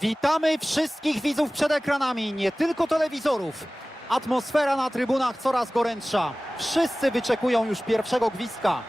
Witamy wszystkich widzów przed ekranami, nie tylko telewizorów. Atmosfera na trybunach coraz gorętsza. Wszyscy wyczekują już pierwszego gwizdka.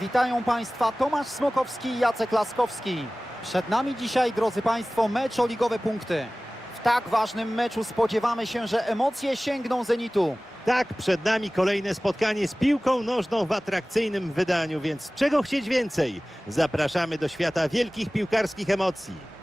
Witają Państwa Tomasz Smokowski i Jacek Laskowski. Przed nami dzisiaj, drodzy Państwo, mecz o ligowe punkty. W tak ważnym meczu spodziewamy się, że emocje sięgną zenitu. Tak, przed nami kolejne spotkanie z piłką nożną w atrakcyjnym wydaniu, więc czego chcieć więcej? Zapraszamy do świata wielkich piłkarskich emocji.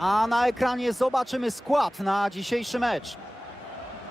A na ekranie zobaczymy skład na dzisiejszy mecz.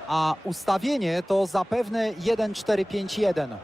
A ustawienie to zapewne 1-4-5-1.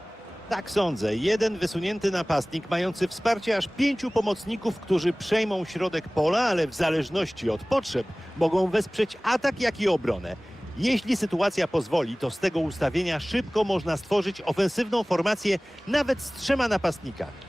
Tak sądzę, jeden wysunięty napastnik mający wsparcie aż pięciu pomocników, którzy przejmą środek pola, ale w zależności od potrzeb mogą wesprzeć atak jak i obronę. Jeśli sytuacja pozwoli, to z tego ustawienia szybko można stworzyć ofensywną formację nawet z trzema napastnikami.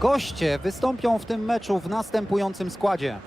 Goście wystąpią w tym meczu w następującym składzie.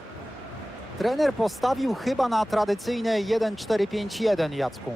Trener postawił chyba na tradycyjne 1-4-5-1 Jacku.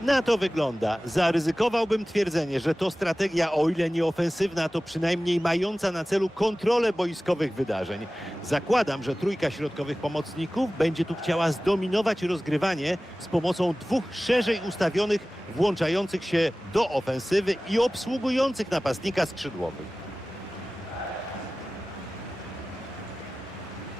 Na to wygląda. Zaryzykowałbym twierdzenie, że to strategia, o ile nie ofensywna, to przynajmniej mająca na celu kontrolę boiskowych wydarzeń. Zakładam, że trójka środkowych pomocników będzie tu chciała zdominować rozgrywanie z pomocą dwóch szerzej ustawionych, włączających się do ofensywy i obsługujących napastnika skrzydłowych.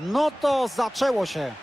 No to zaczęło się.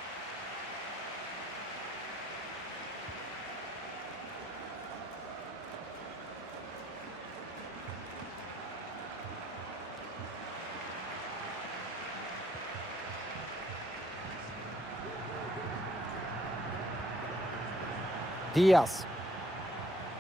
Diaz.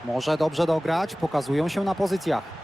Może dobrze dograć, pokazują się na pozycjach.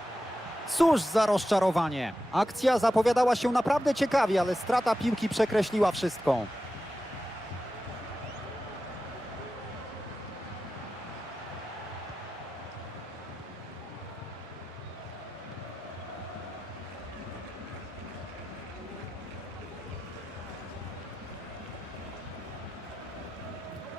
Cóż za rozczarowanie. Akcja zapowiadała się naprawdę ciekawie, ale strata piłki przekreśliła wszystko.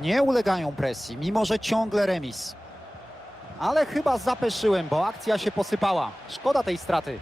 Nie ulegają presji, mimo że ciągle remis. Ale chyba zapeszyłem, bo akcja się posypała. Szkoda tej straty.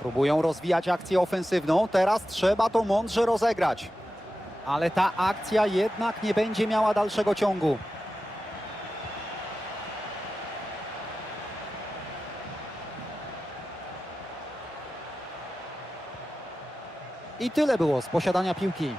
Próbują rozwijać akcję ofensywną, teraz trzeba to mądrze rozegrać. Ale ta akcja jednak nie będzie miała dalszego ciągu. I tyle było z posiadania piłki.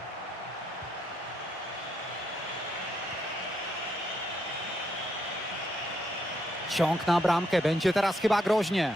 Ciąg na bramkę, będzie teraz chyba groźnie.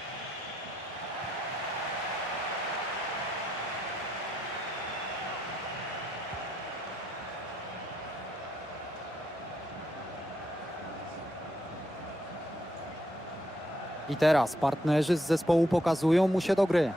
I teraz partnerzy z zespołu pokazują mu się do gry.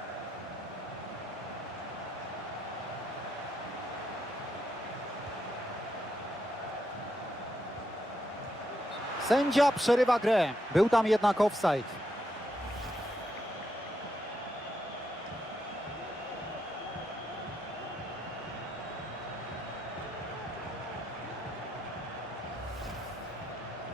Sędzia przerywa grę. Był tam jednak offside.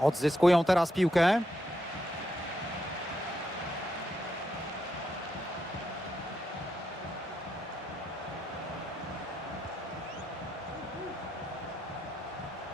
Odzyskują teraz piłkę.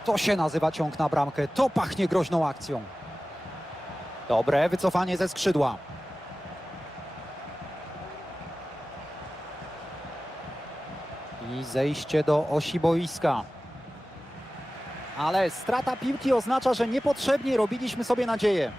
To się nazywa ciąg na bramkę. To pachnie groźną akcją. Dobre wycofanie ze skrzydła. I zejście do osi boiska. Ale strata piłki oznacza, że niepotrzebnie robiliśmy sobie nadzieję.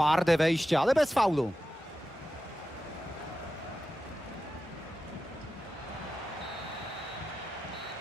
Twarde wejście, ale bez faulu.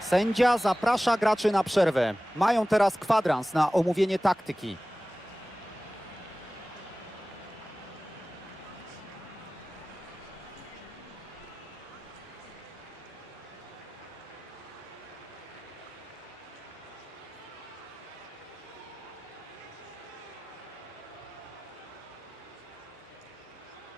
Sędzia zaprasza graczy na przerwę. Mają teraz kwadrans na omówienie taktyki.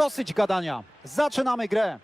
Dosyć gadania. Zaczynamy grę.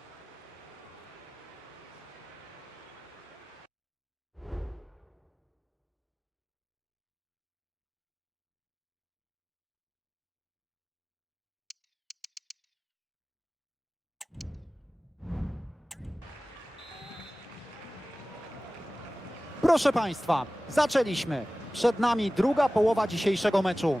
Proszę Państwa, zaczęliśmy. Przed nami druga połowa dzisiejszego meczu.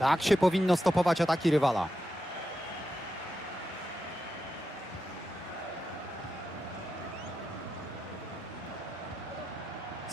Tak się powinno stopować ataki rywala.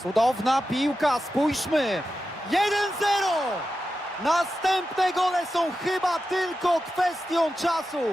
Cudowna piłka, spójrzmy! 1-0! Następne gole są chyba tylko kwestią czasu.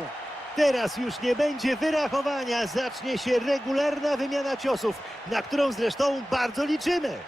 Teraz już nie będzie wyrachowania, zacznie się regularna wymiana ciosów, na którą zresztą bardzo liczymy.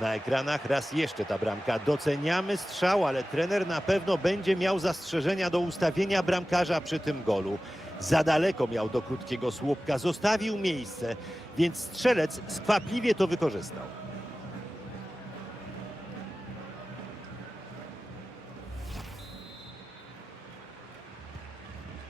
Na ekranach raz jeszcze ta bramka. Doceniamy strzał, ale trener na pewno będzie miał zastrzeżenia do ustawienia bramkarza przy tym golu. Za daleko miał do krótkiego słupka, zostawił miejsce, więc strzelec skwapliwie to wykorzystał.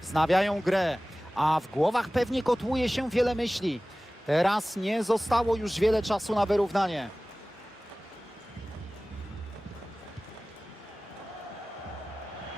Wznawiają grę, a w głowach pewnie kotłuje się wiele myśli. Teraz nie zostało już wiele czasu na wyrównanie.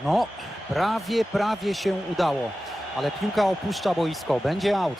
No, prawie, prawie się udało, ale piłka opuszcza boisko, będzie out.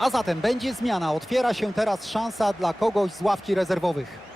A zatem będzie zmiana, otwiera się teraz szansa dla kogoś z ławki rezerwowych.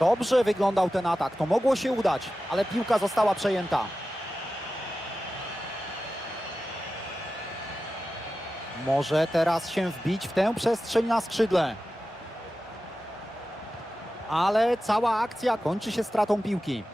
Dobrze wyglądał ten atak, to mogło się udać, ale piłka została przejęta. Może teraz się wbić w tę przestrzeń na skrzydle. Ale cała akcja kończy się stratą piłki.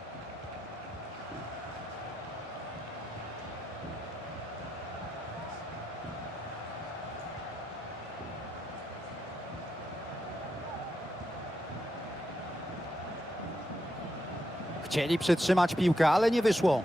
Chcieli przytrzymać piłkę, ale nie wyszło.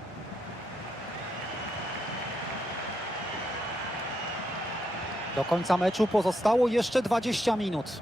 Do końca meczu pozostało jeszcze 20 minut.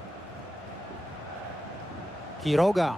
Kiroga.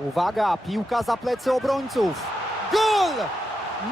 Uwaga, piłka za plecy obrońców. Gol!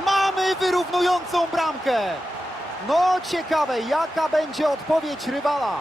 Mamy wyrównującą bramkę. No ciekawe, jaka będzie odpowiedź rywala.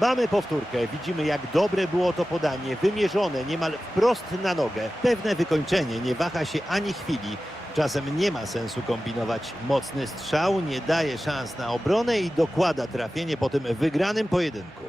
Mamy powtórkę. Widzimy, jak dobre było to podanie, wymierzone niemal wprost na nogę. Pewne wykończenie nie waha się ani chwili. Czasem nie ma sensu kombinować. Mocny strzał nie daje szans na obronę i dokłada trafienie po tym wygranym pojedynku.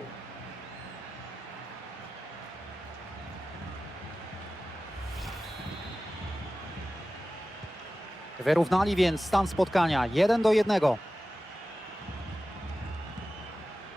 Wyrównali więc stan spotkania 1 do 1.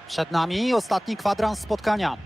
Przed nami ostatni kwadrans spotkania.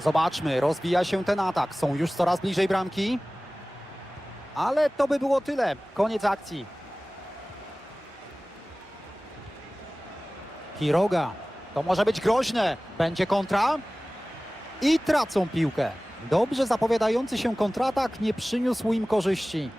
Zobaczmy, rozwija się ten atak. Są już coraz bliżej bramki. Ale to by było tyle. Koniec akcji. Kiroga. To może być groźne. Będzie kontra. I tracą piłkę. Dobrze zapowiadający się kontratak nie przyniósł im korzyści.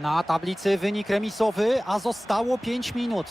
Na tablicy wynik remisowy, a zostało 5 minut.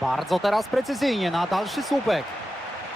Bardzo teraz precyzyjnie na dalszy słupek.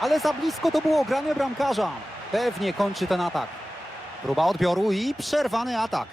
Ale za blisko to było granie bramkarza. Pewnie kończy ten atak. Próba odbioru i przerwany atak.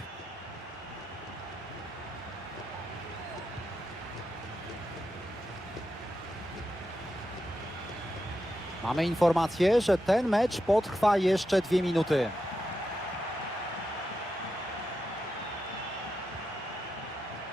Mamy informację, że ten mecz potrwa jeszcze dwie minuty.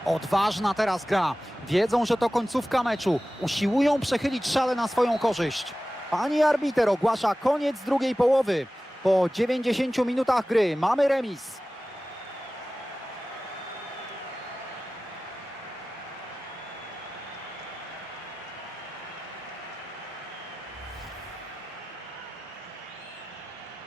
Odważna teraz gra. Wiedzą, że to końcówka meczu. Usiłują przechylić szale na swoją korzyść. Pani arbiter ogłasza koniec drugiej połowy. Po 90 minutach gry mamy remis.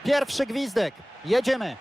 Pierwszy gwizdek. Jedziemy.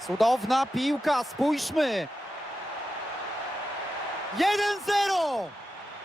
Cudowna piłka, spójrzmy. 1-0.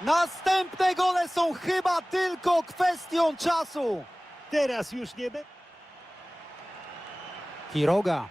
Następne gole są chyba tylko kwestią czasu. Teraz już nie będzie. Kiroga.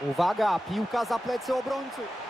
Uwaga, piłka za plecy obrońców.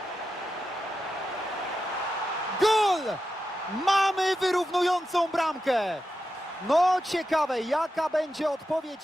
Gol! Mamy wyrównującą bramkę. No ciekawe, jaka będzie odpowiedź.